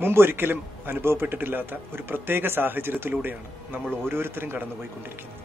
മുമ്പ് ഒരിക്കലും അനുഭവപ്പെട്ടിട്ടില്ലാത്ത ഒരു പ്രത്യേക സാഹചര്യത്തിലൂടെയാണ് നമ്മൾ ഓരോരുത്തരും കടന്നുപോയിക്കൊണ്ടിരിക്കുന്നത്.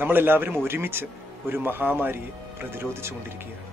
നമ്മളെല്ലാവരും ഒരുമിച്ച് ഒരു മഹാമാരിയെ പ്രതിരോധിച്ചുകൊണ്ടിരിക്കുകയാണ്.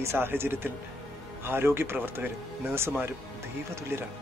ഈ സാഹചര്യത്തിൽ ആരോഗ്യ പ്രവർത്തകരും നഴ്സുമാരും ദൈവതുല്യരാണ്.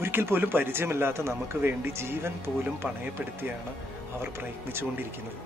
ഒരിക്കൽ പോലും പരിചയമില്ലാത്ത നമുക്ക് വേണ്ടി ജീവൻ പോലും പണയപ്പെടുത്തിയാണ് അവർ പ്രയത്നിച്ചുകൊണ്ടിരിക്കുന്നത്.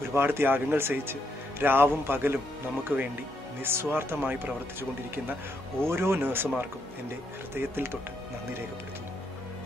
ഒരുപാട് ത്യാഗങ്ങൾ സഹിച്ച് രാവും പകലും നമുക്ക് വേണ്ടി നിസ്വാർത്ഥമായി പ്രവർത്തിച്ചുകൊണ്ടിരിക്കുന്ന ഓരോ നഴ്സുമാർക്കും എന്റെ ഹൃദയത്തിൽ തൊട്ട് നന്ദി രേഖപ്പെടുത്തുന്നു.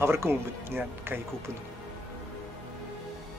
അവർക്ക് മുമ്പിൽ ഞാൻ കൈകൂപ്പുന്നു.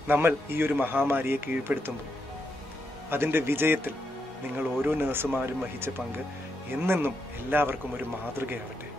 നമ്മൾ ഈ ഒരു മഹാമാരിയെ കീഴ്പ്പെടുത്തുമ്പോൾ അതിന്റെ വിജയത്തിൽ നിങ്ങൾ ഓരോ നഴ്സുമാരും വഹിച്ച പങ്ക് എന്നെന്നും എല്ലാവർക്കും ഒരു മാതൃകയാവട്ടെ.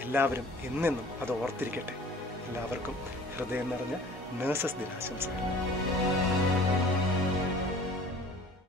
എല്ലാവരും എന്നെന്നും അത് ഓർത്തിരിക്കട്ടെ. എല്ലാവർക്കും ഹൃദയം നിറഞ്ഞ നഴ്സസ് ദിനാശംസകൾ.